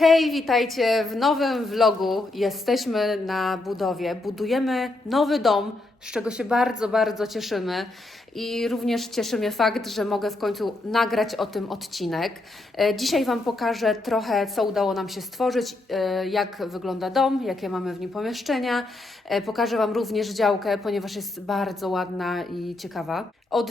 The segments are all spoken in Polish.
Hej, witajcie w nowym vlogu. Jesteśmy na budowie. Budujemy nowy dom, z czego się bardzo, bardzo cieszymy. I również cieszy mnie fakt, że mogę w końcu nagrać o tym odcinek. E, Dzisiaj Wam pokażę trochę, co udało nam się stworzyć, e, jak wygląda dom, jakie mamy w nim pomieszczenia. E, Pokażę Wam również działkę, ponieważ jest bardzo ładna i ciekawa. Od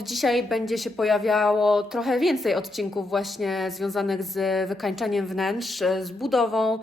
dzisiaj będzie się pojawiało trochę więcej odcinków właśnie związanych z wykańczaniem wnętrz, z budową,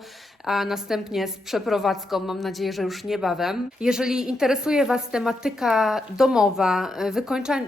a następnie z przeprowadzką, mam nadzieję, że już niebawem. Jeżeli interesuje Was tematyka domowa,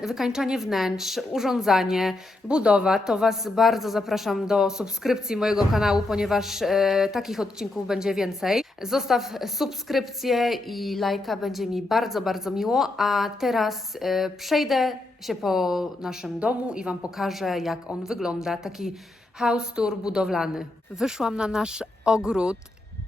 wykańczanie wnętrz, urządzanie, budowa, to Was bardzo zapraszam do subskrypcji mojego kanału, ponieważ e, takich odcinków będzie więcej. Zostaw subskrypcję i lajka, będzie mi bardzo, bardzo miło. A teraz e, przejdę się po naszym domu i Wam pokażę, jak on wygląda. Taki house tour budowlany. Wyszłam na nasz ogród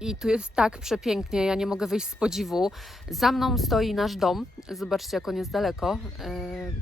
i tu jest tak przepięknie, ja nie mogę wyjść z podziwu. Za mną stoi nasz dom. Zobaczcie, jak on jest daleko. E,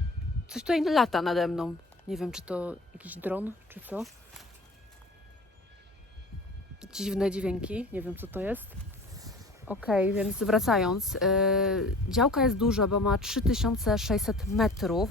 Coś tutaj lata nade mną. Nie wiem, czy to jakiś dron, czy co. Dziwne dźwięki, nie wiem, co to jest. Okej, więc wracając, yy, działka jest duża, bo ma 3600 metrów.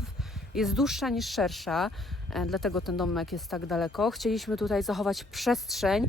Jest dłuższa niż szersza, e, dlatego ten domek jest tak daleko. Chcieliśmy tutaj zachować przestrzeń.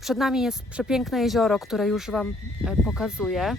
Przed nami jest przepiękne jezioro, które już Wam e, pokazuję.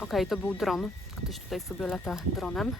Okej, to był dron. Ktoś tutaj sobie lata dronem.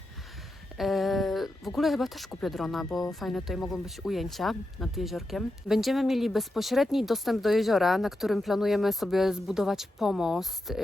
E, W ogóle chyba też kupię drona, bo fajne tutaj mogą być ujęcia nad jeziorkiem. Będziemy mieli bezpośredni dostęp do jeziora, na którym planujemy sobie zbudować pomost y,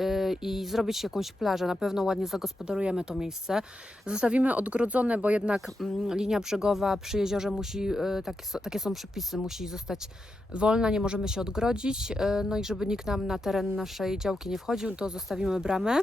i zrobić jakąś plażę. Na pewno ładnie zagospodarujemy to miejsce. Zostawimy odgrodzone, bo jednak mm, linia brzegowa przy jeziorze musi, y, takie, są przepisy, musi zostać wolna, nie możemy się odgrodzić. No i żeby nikt nam na teren naszej działki nie wchodził, to zostawimy bramę.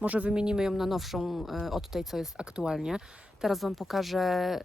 Może wymienimy ją na nowszą y, od tej, co jest aktualnie. Teraz Wam pokażę,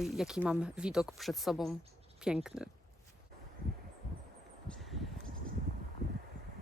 y, jaki mam widok przed sobą. Piękny.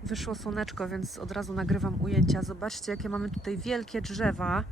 Wyszło słoneczko, więc od razu nagrywam ujęcia. Zobaczcie, jakie mamy tutaj wielkie drzewa.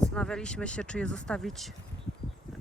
Zastanawialiśmy się, czy je zostawić,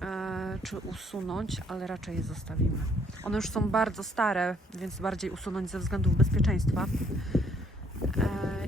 e, czy usunąć, ale raczej je zostawimy. One już są bardzo stare, więc bardziej usunąć ze względów bezpieczeństwa.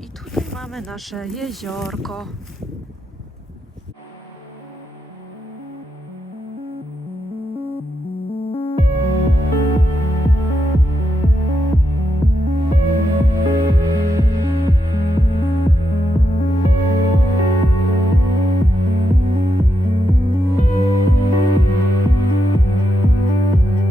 I tutaj mamy nasze jeziorko.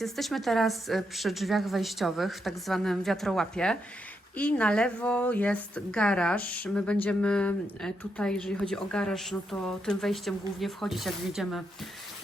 Jesteśmy teraz e, przy drzwiach wejściowych w tak zwanym wiatrołapie. I na lewo jest garaż. My będziemy e, tutaj, jeżeli chodzi o garaż, no to tym wejściem głównie wchodzić, jak wjedziemy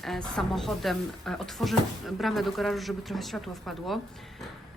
e, z samochodem. E, Otworzę bramę do garażu, żeby trochę światła wpadło.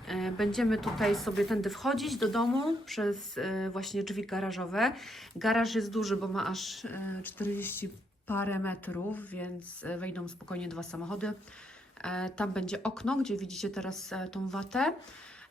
E, Będziemy tutaj sobie tędy wchodzić do domu przez e, właśnie drzwi garażowe. Garaż jest duży, bo ma aż e, 40 parę metrów, więc e, wejdą spokojnie dwa samochody. E, Tam będzie okno, gdzie widzicie teraz e, tą watę.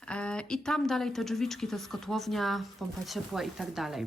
E, I tam dalej te drzwiczki, to jest kotłownia, pompa ciepła i tak dalej.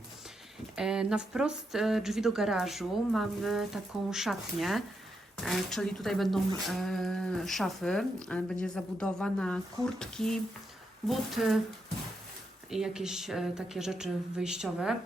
Na wprost drzwi do garażu mamy taką szatnię, czyli tutaj będą szafy. Będzie zabudowa na kurtki, buty i jakieś takie rzeczy wyjściowe.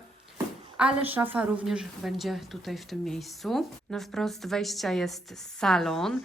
Ale szafa również będzie tutaj w tym miejscu. Na wprost wejścia jest salon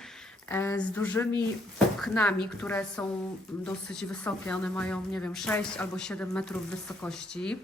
z dużymi oknami, które są dosyć wysokie. One mają, nie wiem, 6 albo 7 metrów wysokości,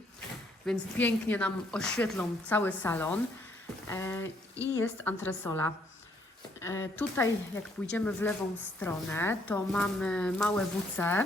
więc pięknie nam oświetlą cały salon. E, I jest antresola. E, Tutaj, jak pójdziemy w lewą stronę, to mamy małe WC.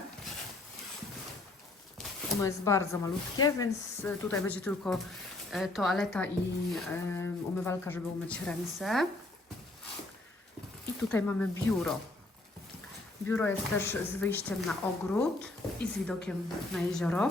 Ono jest bardzo malutkie, więc e, tutaj będzie tylko e, toaleta i e, umywalka, żeby umyć ręce. I tutaj mamy biuro. Biuro jest też z wyjściem na ogród i z widokiem na jezioro.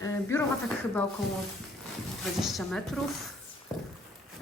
E, Biuro ma tak chyba około 20 metrów.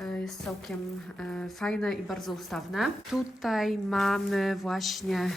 E, Jest całkiem e, fajne i bardzo ustawne. Tutaj mamy właśnie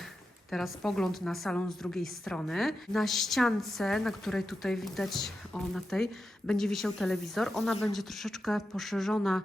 teraz pogląd na salon z drugiej strony. Na ściance, na której tutaj widać, o na tej, będzie wisiał telewizor. Ona będzie troszeczkę poszerzona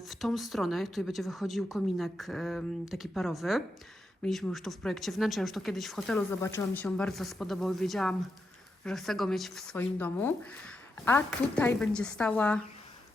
w tą stronę. Tutaj będzie wychodził kominek taki parowy. Mieliśmy już to w projekcie wnętrza, już to kiedyś w hotelu zobaczyłam, mi się bardzo spodobał i wiedziałam, że chcę go mieć w swoim domu. A tutaj będzie stała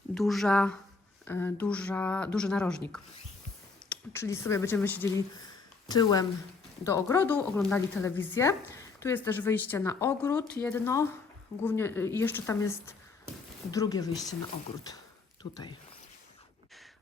duża, e, duża, duży narożnik. Czyli sobie będziemy siedzieli tyłem do ogrodu, oglądali telewizję. Tu jest też wyjście na ogród, jedno. Głównie i jeszcze tam jest drugie wyjście na ogród. Tutaj.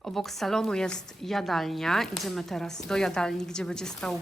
Obok salonu jest jadalnia. Idziemy teraz do jadalni, gdzie będzie stał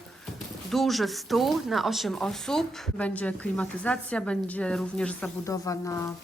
duży stół na 8 osób. Będzie klimatyzacja, będzie również zabudowa na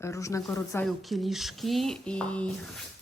różnego rodzaju kieliszki i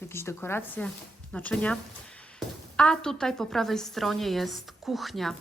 jakieś dekoracje, naczynia. A tutaj po prawej stronie jest kuchnia.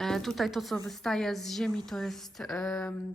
E, tutaj to, co wystaje z ziemi, to jest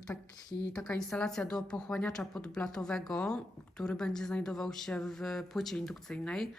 taki, taka instalacja do pochłaniacza podblatowego, który będzie znajdował się w płycie indukcyjnej.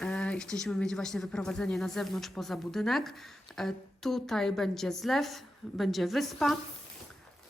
E, I chcieliśmy mieć właśnie wyprowadzenie na zewnątrz poza budynek. E, tutaj będzie zlew, będzie wyspa.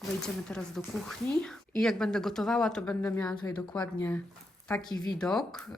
Wejdziemy teraz do kuchni. I jak będę gotowała, to będę miała tutaj dokładnie taki widok,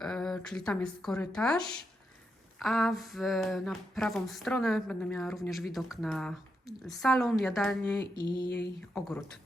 czyli tam jest korytarz, a w, na prawą stronę będę miała również widok na salon, jadalnię i ogród.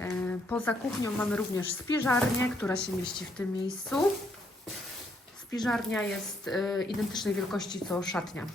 E, Poza kuchnią mamy również spiżarnię, która się mieści w tym miejscu. Spiżarnia jest e, identycznej wielkości co szatnia.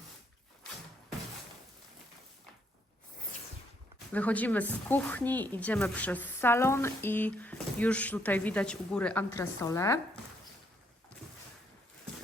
Wychodzimy z kuchni, idziemy przez salon i już tutaj widać u góry antresole.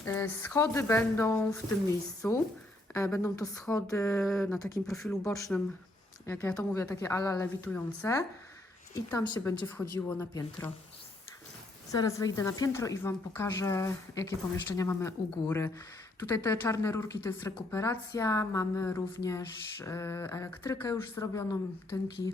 E, Schody będą w tym miejscu. E, Będą to schody na takim profilu bocznym, jak ja to mówię, takie ala lewitujące. I tam się będzie wchodziło na piętro. Zaraz wejdę na piętro i Wam pokażę, jakie pomieszczenia mamy u góry. Tutaj te czarne rurki to jest rekuperacja. Mamy również e, elektrykę już zrobioną, tynki.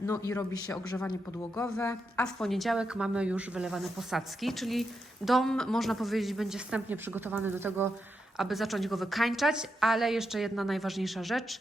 No i robi się ogrzewanie podłogowe, a w poniedziałek mamy już wylewane posadzki, czyli dom, można powiedzieć, będzie wstępnie przygotowany do tego, aby zacząć go wykańczać, ale jeszcze jedna najważniejsza rzecz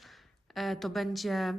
e, to będzie e,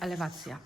elewacja.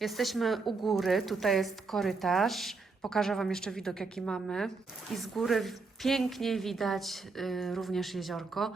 Jesteśmy u góry, tutaj jest korytarz. Pokażę Wam jeszcze widok, jaki mamy. I z góry pięknie widać y, również jeziorko.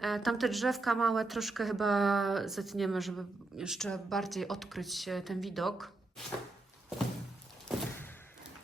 E, tamte drzewka małe troszkę chyba zetniemy, żeby jeszcze bardziej odkryć e, ten widok.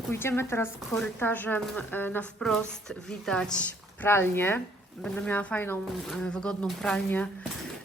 Pójdziemy teraz korytarzem e, na wprost. Widać pralnię. Będę miała fajną, e, wygodną pralnię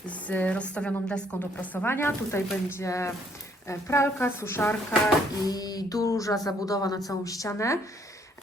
z rozstawioną deską do prasowania. Tutaj będzie pralka, suszarka i duża zabudowa na całą ścianę.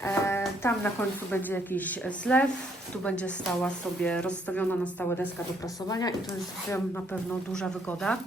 E, Tam na końcu będzie jakiś zlew, tu będzie stała sobie rozstawiona na stałe deska do prasowania i to jest na pewno duża wygoda.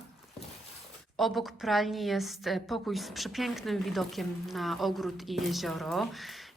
Obok pralni jest e, pokój z przepięknym widokiem na ogród i jezioro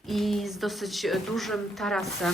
i z dosyć e, dużym tarasem.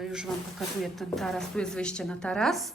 E, Już Wam pokazuję ten taras. Tu jest wyjście na taras.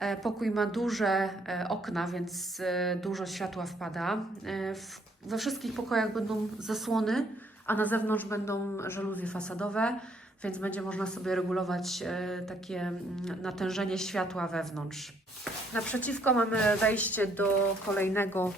E, Pokój ma duże e, okna, więc e, dużo światła wpada. We wszystkich pokojach będą zasłony, a na zewnątrz będą żaluzje fasadowe, więc będzie można sobie regulować takie natężenie światła wewnątrz. Naprzeciwko mamy wejście do kolejnego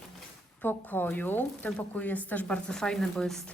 pokoju. Ten pokój jest też bardzo fajny, bo jest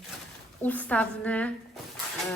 ustawny,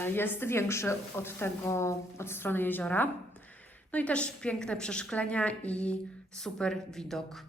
jest większy od tego, od strony jeziora. No i też piękne przeszklenia i super widok.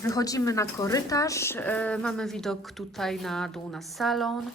Wychodzimy na korytarz. e, Mamy widok tutaj na dół na salon,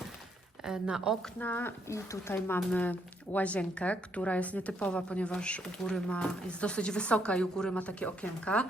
na okna i tutaj mamy łazienkę, która jest nietypowa, ponieważ u góry ma, jest dosyć wysoka i u góry ma takie okienka.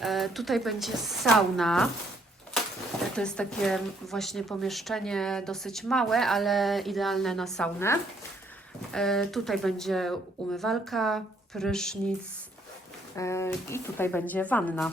E, Tutaj będzie sauna. E, To jest takie właśnie pomieszczenie dosyć małe, ale idealne na saunę. E, Tutaj będzie umywalka, prysznic e, i tutaj będzie wanna.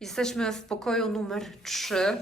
Jesteśmy w pokoju numer 3.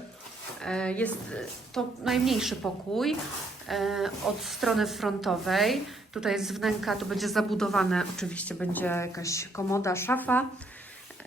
E, Jest to najmniejszy pokój e, od strony frontowej. Tutaj jest wnęka, to będzie zabudowane, oczywiście będzie jakaś komoda, szafa.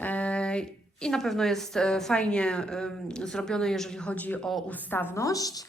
E, I na pewno jest fajnie zrobione, jeżeli chodzi o ustawność.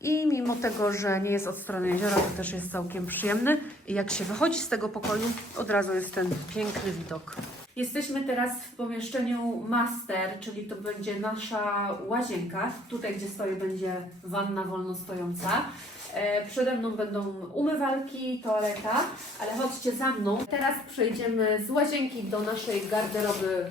I mimo tego, że nie jest od strony jeziora, to też jest całkiem przyjemny. I jak się wychodzi z tego pokoju, od razu jest ten piękny widok. Jesteśmy teraz w pomieszczeniu master, czyli to będzie nasza łazienka. Tutaj, gdzie stoi, będzie wanna wolno stojąca. E, Przede mną będą umywalki, toaleta, ale chodźcie za mną. Teraz przejdziemy z łazienki do naszej garderoby,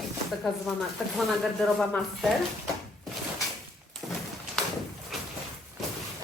taka zwana, tak zwana garderoba master.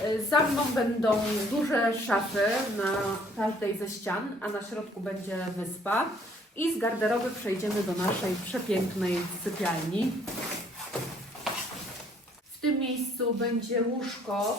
E, Za mną będą duże szafy na każdej ze ścian, a na środku będzie wyspa. I z garderoby przejdziemy do naszej przepięknej sypialni. W tym miejscu będzie łóżko,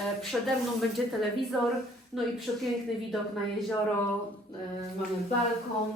e, przede mną będzie telewizor, no i przepiękny widok na jezioro. E, Mamy balkon,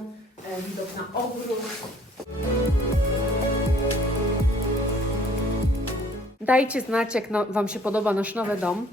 e, widok na ogród. Dajcie znać, jak no, Wam się podoba nasz nowy dom.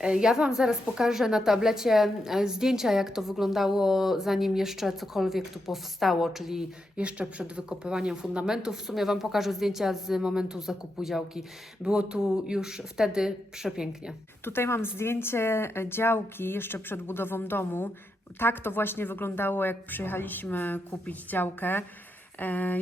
E, Ja Wam zaraz pokażę na tablecie e, zdjęcia, jak to wyglądało, zanim jeszcze cokolwiek tu powstało, czyli jeszcze przed wykopywaniem fundamentów. W sumie Wam pokażę zdjęcia z momentu zakupu działki. Było tu już wtedy przepięknie. Tutaj mam zdjęcie e, działki jeszcze przed budową domu. Tak to właśnie wyglądało, jak przyjechaliśmy kupić działkę.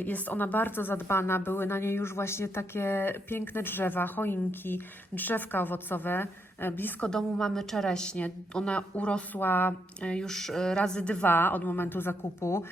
Jest ona bardzo zadbana, były na niej już właśnie takie piękne drzewa, choinki, drzewka owocowe. E, Blisko domu mamy czereśnie. Ona urosła e, już e, razy dwa od momentu zakupu.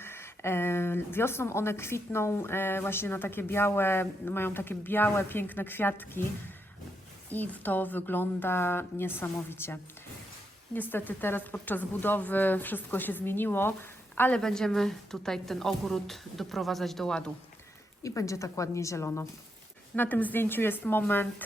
Wiosną one kwitną właśnie na takie białe, mają takie białe, piękne kwiatki i to wygląda niesamowicie. Niestety teraz podczas budowy wszystko się zmieniło, ale będziemy tutaj ten ogród doprowadzać do ładu i będzie tak ładnie zielono. Na tym zdjęciu jest moment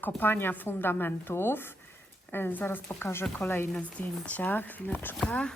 kopania fundamentów. E, Zaraz pokażę kolejne zdjęcia. Chwileczkę.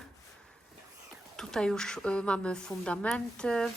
Tutaj już y, mamy fundamenty.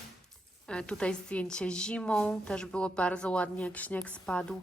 E, Tutaj zdjęcie zimą. Też było bardzo ładnie, jak śnieg spadł.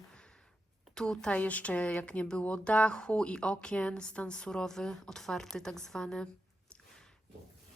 Tutaj jeszcze jak nie było dachu i okien, stan surowy, otwarty tak zwany.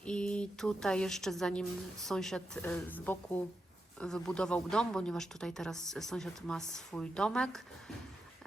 I tutaj jeszcze zanim sąsiad e, z boku wybudował dom, ponieważ tutaj teraz sąsiad ma swój domek.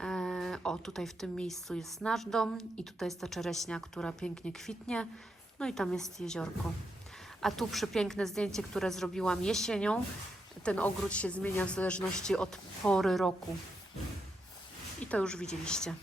E, O, tutaj w tym miejscu jest nasz dom i tutaj jest ta czereśnia, która pięknie kwitnie. No i tam jest jeziorko. A tu przepiękne zdjęcie, które zrobiłam jesienią. Ten ogród się zmienia w zależności od pory roku. I to już widzieliście.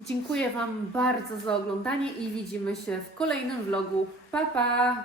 Dziękuję Wam bardzo za oglądanie i widzimy się w kolejnym vlogu. Pa, pa!